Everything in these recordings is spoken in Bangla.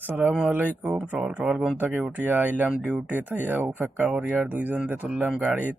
আসসালামু আলাইকুম। সকাল সকাল ঘুম থেকে উঠিয়া আইলাম ডিউটি তাইয়া অপেক্ষা করিয়া দুইজনরে তুললাম গাড়িত।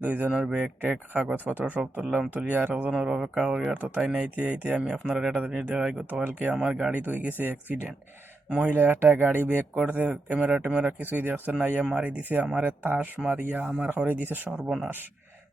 দুইজনের ব্যাগ ট্যাগ কাগজপত্র সব তুললাম, তুলিয়া আর একজনের অপেক্ষা করিয়া, তো তাই নাইতে আইতে আমি আপনার একটা জিনিস দেখাই গতকালকে আমার গাড়িতে হয়ে গেছে অ্যাক্সিডেন্ট মহিলা একটা গাড়ি ব্যাক করতে ক্যামেরা ট্যামেরা কিছুই দেখছে না, ইয়া মারি দিছে, আমারে তাস মারিয়া, আমার হরে দিছে সর্বনাশ।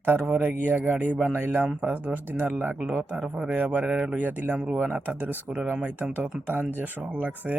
তারপরে গিয়া গাড়ি বানাইলাম, পাঁচ দশ দিন আর লাগল। তারপরে আবার এরা লইয়া দিলাম রুয়ানা, তাদের স্কুলে রামাইতাম। তখন তান যে শখ লাগছে,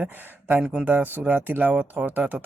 তাইন কোনটা সুরা তিলাওয়াত করতা। তো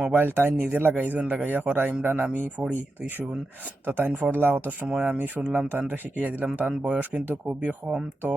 মোবাইল তাইন নিজে লাগাইজন লাগাইয়া করা, ইমরান আমি পড়ি, তুই শুন। তো তাইন পড়লা, অত সময় আমি শুনলাম তান রে শিখিয়ে দিলাম। তান বয়স কিন্তু খুবই কম, তো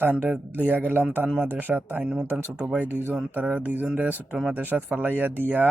তান রে লইয়া গেলাম তান মাদ্রাসা তাইন মতন ছোট ভাই দুইজন, তারা দুইজন রে ছোট মাদ্রাসাত ফালাইয়া দিয়া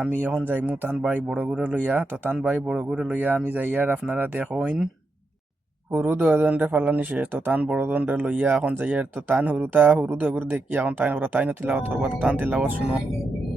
আমি এখন যাইমু তান বাড়ি বড় লইয়া। তো তান বাড়ি বড় লইয়া আমি যাইয়ার আপনারা দেখইন সরু দুজনরে ফালানি শেষ তো তান বড় জনরে লইয়া এখন যাইয়ার তো তান সরুতা সরু দুগুর দেখি এখন তাই ওরা তাই তিলাওয়াত করবা তো তান তিলাওয়াত শুনো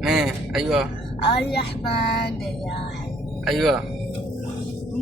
হ্যাঁ আইবা الرحمن الرحيم আইবা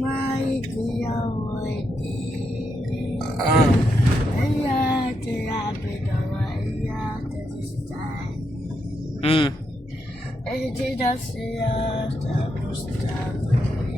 مالك يوم الدين হ্যাঁ إياك نعبد وإياك نستعين হুম اهدنا الصراط المستقيم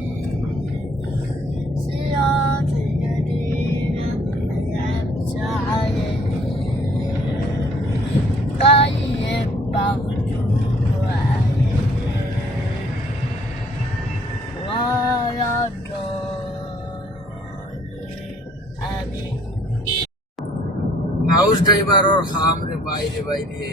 হাউস ড্রাইভারর খাম রে বাইরে বাইরে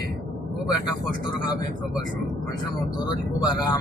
খুব একটা কষ্টর খাম এই প্রবাস। মানুষের মতন খুব আরাম।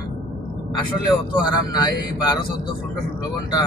আসলে অত আরাম নাই। এই বারো, চোদ্দ, পনেরো, ষোলো ঘণ্টা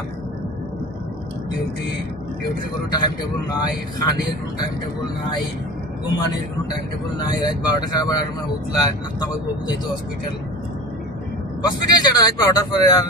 ডিউটি ডিউটির কোনো টাইম টেবিল নাই। খানির কোনো টাইম টেবিল নাই। ঘুমানির কোনো টাইম টেবিল নাই। রাত বারোটা সাড়ে বারোটার সময় উঠলা আটটা করে বউ যাইতো হসপিটাল হসপিটাল যেটা রাত বারোটার পরে আর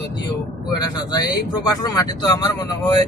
যদিও কুয়াটা সাজায়। এই প্রবাসের মাটি তো আমার মনে হয়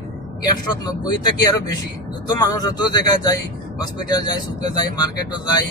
একশো নব্বই থেকে আরও বেশি। যত মানুষ, যত জায়গায় যাই হসপিটাল যাই সুকে যাই মার্কেটও যাই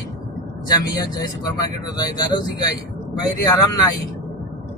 জামিয়া যাই সুপার মার্কেটও যাই, যারও জিগাই বাইরে আরাম নাই,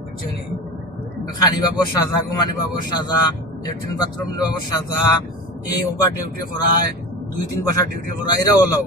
বুঝছনি? খানি বাবর সাজা, ঘুমানি বাবর সাজা, লেট্রিন বাথরুম বাবর সাজা, এই ওভার ডিউটি করায়, দুই তিন বছর ডিউটি করা এরা ওলাও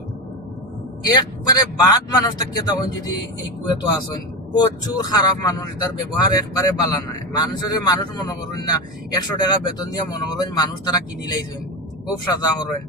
একবারে বাদ মানুষ থাকিয়ে তখন যদি এই কুয়ে তো আসেন প্রচুর খারাপ মানুষ তার ব্যবহার একবারে বালা নাই। মানুষের মানুষ মনে করেন না, একশো টাকা বেতন দিয়ে মনে করেন মানুষ তারা কিনি লাইছেন, খুব সাজা করেন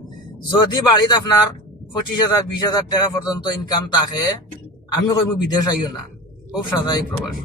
যদি বাড়িতে আপনার পঁচিশ হাজার, বিশ হাজার টাকা পর্যন্ত ইনকাম থাকে, আমি কইব বিদেশ আইও না, খুব সাজা এই প্রবাস।